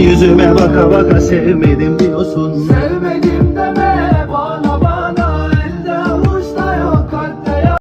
yüzüme baka baka sevmedim diyorsun. Sevmedim deme bana bana elde avuçta yok kalpte yok.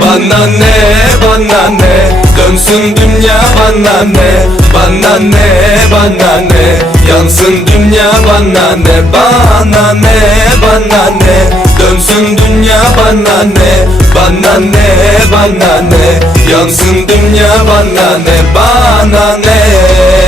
Bana ne bana ne Dönsün dünya bana ne Bana ne bana ne? Yansın dünya bana ne Bana ne bana ne? Dönsün dünya bana ne Bana ne bana ne? Yansın dünya bana ne Bana ne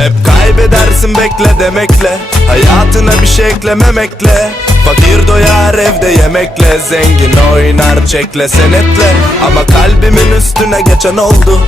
hep kaybedersin bekle demekle. Hayatına bir şey eklememekle. Fakir doyar evde yemekle. Zengin oynar çekle senetle. Ama kalbimin üstüne geçen oldu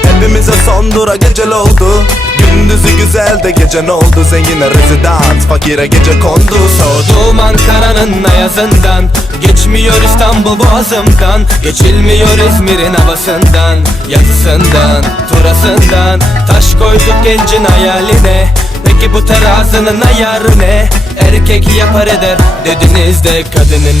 Hepimize son dura gecel oldu. Gündüzü güzel de gece ne oldu? Zengine rezidans fakire gece kondu. Soğuduğum Ankara'nın ayazından. Geçmiyor İstanbul boğazımdan. Geçilmiyor İzmir'in havasından Yazısından, turasından. Taş koyduk gencin hayaline Peki bu terazinin ayarı ne? Erkek yapar eder dediniz de Kadının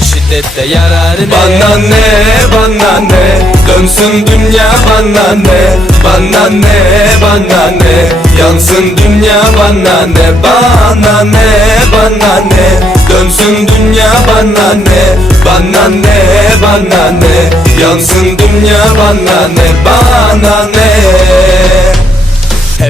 şiddette yararı ne? Bana ne, bana ne? Dönsün dünya bana ne? Bana ne, bana ne? Yansın dünya bana ne? Bana ne, bana ne? Dönsün dünya bana ne? Bana ne, bana ne? Yansın dünya bana ne? Bana ne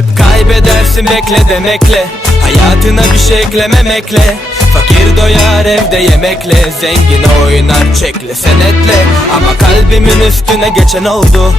hep kaybedersin bekle demekle. Hayatına bir şey eklememekle. Fakir doyar evde yemekle. Zengin oynar çekle senetle. Ama kalbimin üstüne geçen oldu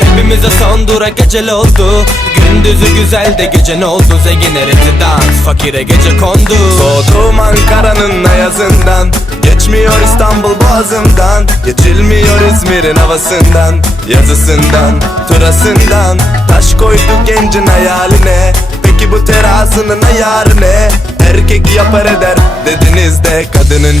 Hepimize son dura gecel oldu. Gündüzü güzel de gece ne oldu? Zengine rezidans fakire gece kondu. Soğudum Ankara'nın ayazından Geçmiyor İstanbul boğazından Geçilmiyor İzmir'in havasından Yazısından, turasından Taş koyduk gencin hayaline Peki bu terazinin ayarı ne? Erkek yapar eder dediniz de Kadının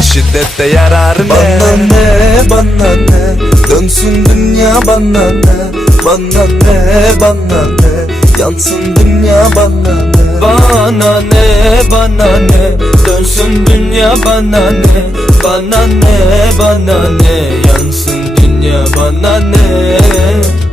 şiddette yararı ne? Bana ne, bana ne? Dönsün dünya bana ne? Bana ne, bana ne? Yansın dünya bana ne? Bana ne, bana ne? Dönsün dünya bana ne? Bana ne, bana ne? Yansın dünya bana ne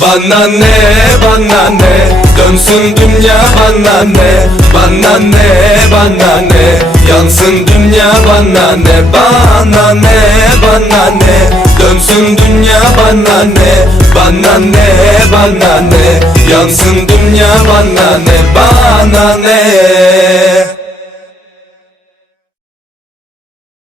bana ne, bana ne? Dönsün dünya bana ne? Bana ne, bana ne? Yansın dünya bana ne? Bana ne, bana ne? Dönsün dünya bana ne? Bana ne, bana ne? Yansın dünya bana ne? Bana ne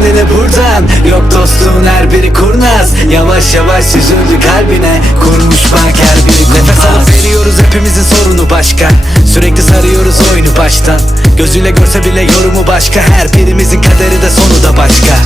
kendini buradan. Yok dostluğun her biri kurnaz. Yavaş yavaş süzüldü kalbine. Kurmuş bak her biri kumpas Nefes alıp veriyoruz hepimizin sorunu başka. Sürekli sarıyoruz oyunu baştan. Gözüyle görse bile yorumu başka. Her birimizin kaderi de sonu da başka.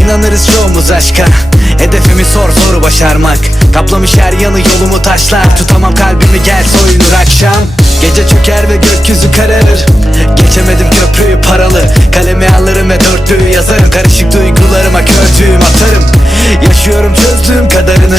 İnanırız çoğumuz aşka. Hedefimi sor soru başarmak. Kaplamış her yanı yolumu taşlar. Tutamam kalbimi gel soyunur akşam Gece çöker ve gökyüzü kararır. Geçemedim köprüyü paralı. Kalemi alırım ve dörtlüğü yazarım. Karışık duygularıma kördüğüm atarım. Yaşıyorum çözdüğüm kadarını.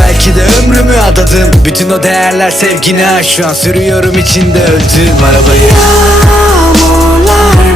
Belki de ömrümü adadım. Bütün o değerler sevgine Şu an sürüyorum içinde öldüğüm arabayı. Yağmurlar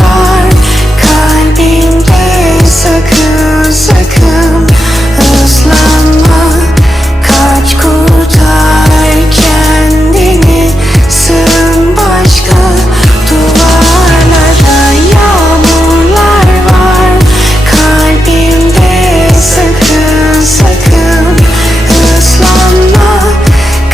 var. Kalbimde sakın sakın. Islanma Kaç kurtar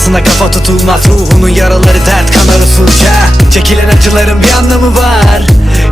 Yazısına kafa tutulmaz Ruhunun yaraları dert kanar usulca Çekilen acıların bir anlamı var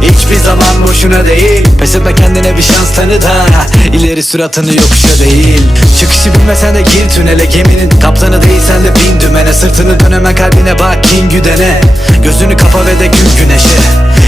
Hiçbir zaman boşuna değil. Pes etme kendine bir şans tanı da İleri suratını yokuşa değil. Çıkışı bilmesen de gir tünele Geminin. Kaptanı değilsen de bin dümene. Sırtını döneme kalbine bak kin güdene. Gözünü kapa ve de gül güneşe.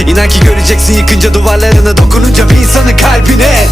İnan ki göreceksin yıkınca duvarlarını Dokununca bir insanın kalbine.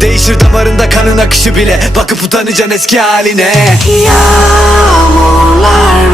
Değişir damarında kanın akışı bile. Bakıp utanacaksın eski haline. Yağmurlar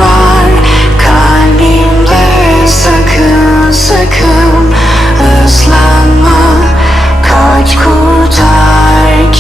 var kalbimde sakın sakın ıslanma Kaç kurtar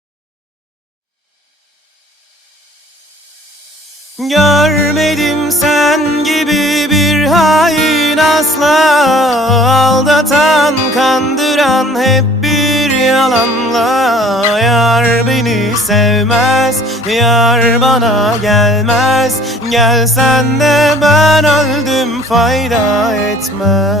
beni sevmez, yar bana gelmez. Gelsen de ben öldüm fayda etmez.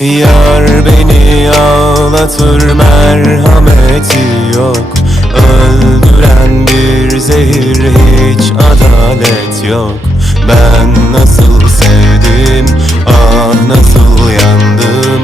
Yar beni ağlatır merhameti yok. Öldüren bir zehir hiç adalet yok. Ben nasıl sevdim ah nasıl yandım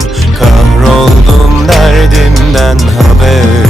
Kahroldum derdimden haberin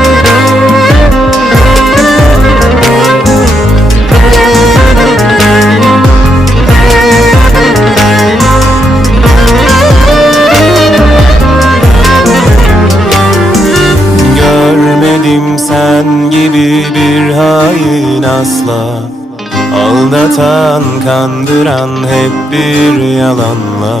kandıran hep bir yalanla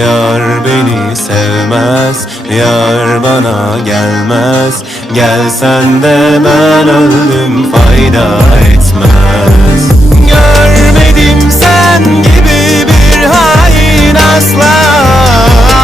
Yar beni sevmez, yar bana gelmez Gelsen de ben öldüm fayda etmez. Görmedim sen gibi bir hain asla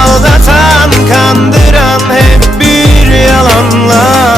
Aldatan, kandıran hep bir yalanla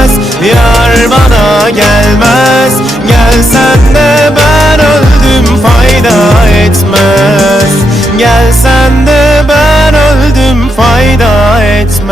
sevmez, yar bana gelmez. Gelsen de ben öldüm fayda etmez. Gelsen de ben öldüm fayda etmez.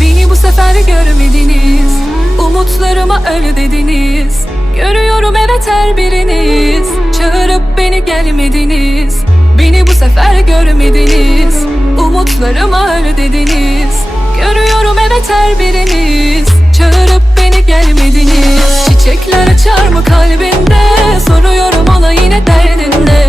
Beni bu sefer görmediniz. Umutlarıma öyle dediniz. Görüyorum evet her biriniz. Çağırıp beni gelmediniz Beni bu sefer görmediniz. Umutlarıma öyle dediniz. Görüyorum evet her biriniz. Çağırıp beni gelmediniz. Çiçekler açar mı kalbinde? Soruyorum ona yine derdin ne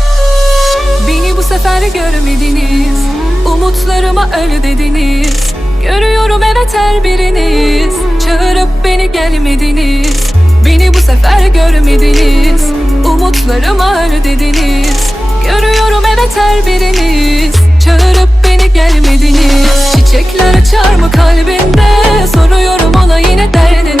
sefer görmediniz Umutlarıma öyle dediniz. Görüyorum evet her biriniz Çağırıp beni gelmediniz. Çiçekler açar mı kalbinde? Soruyorum ona yine derdin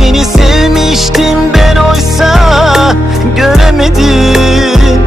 Hepsini sevmiştim ben oysa Göremedim.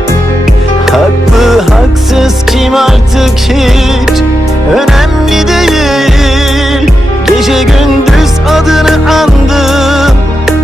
Haklı haksız kim artık hiç? Önemli değil. Gece gündüz adını andım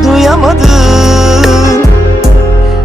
Duyamadım.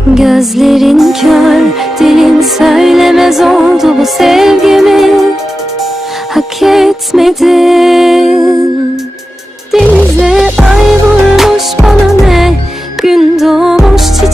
Gözlerin kör, dilin söylemez oldu bu sevgimi. Hak etmedin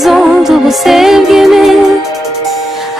kez oldu bu sevgimi.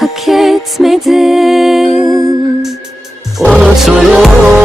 Hak etmedin. Unuturum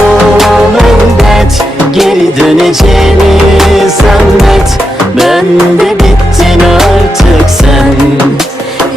elbet. Geri döneceğimi zannet. Ben de bittin artık sen.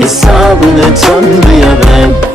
Hesabını Tanrı'ya ver